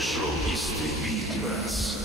пришел истребить нас.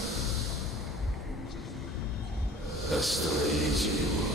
Остановите его.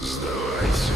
Сдавайся.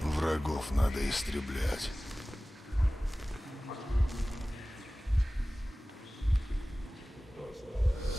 Врагов надо истреблять.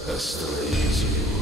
Остановите его.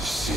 Все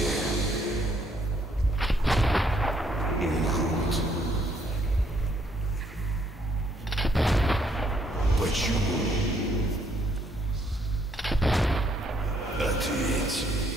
умрут. Почему? Ответь.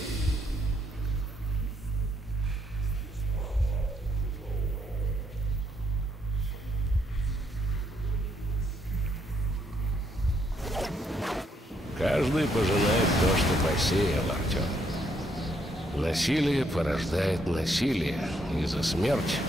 Каждый пожинает то, что посеял, Артем. Насилие порождает насилие, и за смерть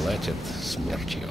платят смертью.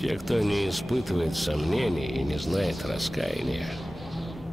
Те, кто не испытывает сомнений и не знает раскаяния,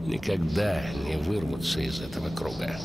никогда не вырвутся из этого круга.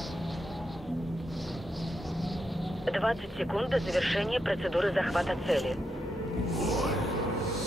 20 секунд до завершения процедуры захвата цели.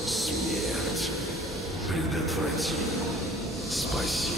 Смерть. Предотврати. Спаси.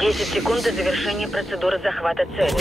10 секунд до завершения процедуры захвата цели.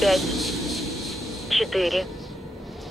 Пять, четыре,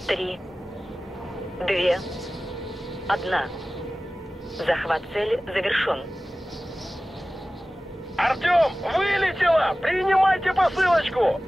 три, две, одна. Захват цели завершен. Артем, вылетело! Принимайте посылочку!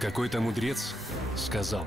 Какой-то мудрец сказал,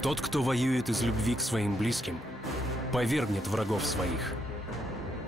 «Тот, кто воюет из любви к своим близким, повергнет врагов своих.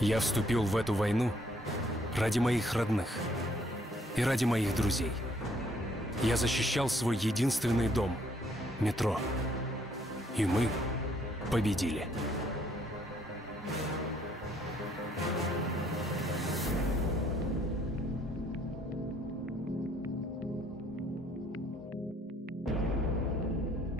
Я вступил в эту войну ради моих родных и ради моих друзей. Я защищал свой единственный дом — метро. И мы победили».